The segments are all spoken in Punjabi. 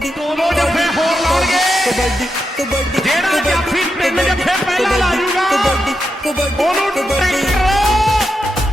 ਕਬੱਡੀ ਦੋ ਦੋ ਜੱਫੇ ਹੋਰ ਲਾਉਣਗੇ ਕਬੱਡੀ ਕਬੱਡੀ ਜਿਹੜਾ ਜਾਫੀ ਤਿੰਨ ਜੱਫੇ ਪਹਿਲਾਂ ਲਾ ਜੂਗਾ ਕਬੱਡੀ ਕਬੱਡੀ ਉਹਨੂੰ ਕਬੱਡੀ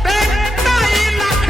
ਟਰੈਕਟਰ ਤੇ 2.5 ਲੱਖ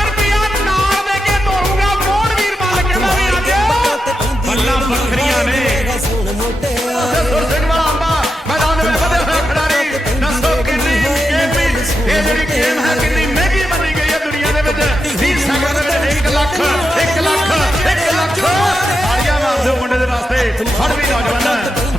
ਵਾਸਤੇ ਹਰ ਵੀ ਨੌਜਵਾਨ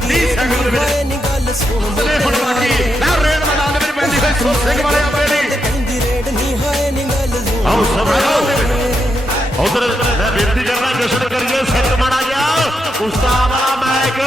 20 ਸੈਕਿੰਡ ਦੇ ਵਿੱਚ ਤੇ ਹੁਣ ਬਾਕੀ ਲੈ ਰੇਡ ਮੈਦਾਨ ਦੇ ਵਿੱਚ ਪੈਂਦੀ ਹੋਈ ਸੁਰ ਸਿੰਘ ਵਾਲੇ ਆਪੇ ਦੀ ਪੈਂਦੀ ਰੇਡ ਨਹੀਂ ਹਾਏ ਉਧਰ ਮੈਂ ਬੇਨਤੀ ਕਰਨਾ ਜਸ਼ਨ ਕਰੀਏ ਸੱਤ ਮਾੜਾ ਗਿਆ ਉਸਤਾਦ ਵਾਲਾ ਮੈਚ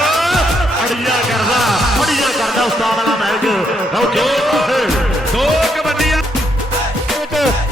ਅੜੀਆ ਕਰਦਾ ਅੜੀਆ ਕਰਦਾ ਉਸਤਾਦ ਵਾਲਾ ਮੈਚ ਲਓ ਜੋ ਦੋ ਕਬੱਡੀਆਂ।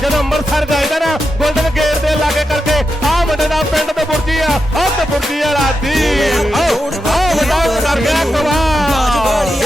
ਜਦੋਂ ਅੰਮ੍ਰਿਤਸਰ ਜਾਈਦਾ ਨਾ ਗੋਲਡਨ ਗੇਟ ਦੇ ਲਾਗੇ ਕਰਕੇ ਆਹ ਮੁੰਡੇ ਦਾ ਪਿੰਡ ਤੇ ਬੁਰਜੀ ਆ। ਬੁਰਜੀ ਵਾਲਾ ਦੀ। ਆਹ ਵੱਡਾ ਕਰ ਗਿਆ ਕਵਾ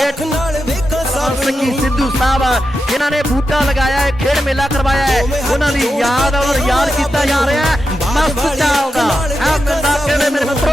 ਅੱਖ ਨਾਲ ਵੇਖਾਂ ਸਭ ਸੰਗੀ ਸਿੱਧੂ ਸਾਹਿਬ ਜਿਨ੍ਹਾਂ ਨੇ ਬੂਟਾ ਲਗਾਇਆ ਹੈ ਖੇਡ ਮੇਲਾ ਕਰਵਾਇਆ ਹੈ ਉਹਨਾਂ ਦੀ ਯਾਦ ਔਰ ਯਾਦ ਕੀਤਾ ਜਾ ਰਿਹਾ ਹੈ। ਮਸਤ ਚੱਲਦਾ ਆ ਕੰਦਾ ਕਹਿੰਦੇ ਮੇਰੇ ਮਿੱਤਰੋ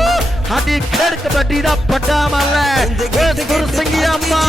ਸਾਡੀ ਖੇਡ ਕਬੱਡੀ ਦਾ ਵੱਡਾ ਮੱਲ ਹੈ। ਇਹ ਗੁਰ ਸਿੰਘੀਆ ਮਾਂ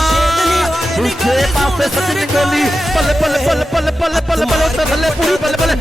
ਦੂਜੇ ਪਾਸੇ ਸੱਜਣ ਗੋਲੀ। ਪੱਲੇ ਪੱਲੇ ਪੱਲੇ ਪੱਲੇ ਪੱਲੇ ਪੱਲੇ ਪੱਲੇ ਉੱਤੇ ਥੱਲੇ ਪੂਰੀ ਪੱਲੇ ਪੱਲੇ।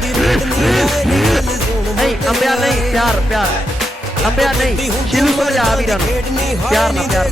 ਨਹੀਂ ਅੰਬਿਆ ਨਹੀਂ ਪਿਆਰ ਪਿਆਰ। ਅੰਬਿਆ ਨਹੀਂ। ਸ਼ਿਲੂ ਸਮਝਾ ਵੀਰਾਂ ਨੂੰ ਪਿਆਰ ਨਾਲ ਪਿਆਰ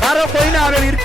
ਬਾਹਰੋਂ ਕੋਈ ਨਾ ਆਵੇ ਵੀਰ।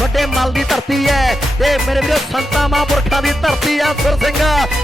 ਵੱਡੇ ਮਲ ਦੀ ਧਰਤੀ ਹੈ। ਤੇ ਮੇਰੇ ਵੀਰੋ ਸੰਤਾ ਮਹਾਂਪੁਰਖਾਂ ਦੀ ਧਰਤੀ ਆ ਸੁਰ ਸਿੰਘ।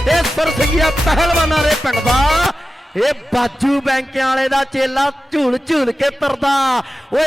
ਇਹ ਸੁਰ ਸਿੰਘੀਆ ਪਹਿਲਵਾਨਾਂ ਦੇ ਪਿੰਡ ਦਾ। ਇਹ ਬਾਜੂ ਬੈਂਕਿਆਂ ਵਾਲੇ ਦਾ ਚੇਲਾ ਝੂਲ ਝੂਲ ਕੇ ਤਰਦਾ। ਓਏ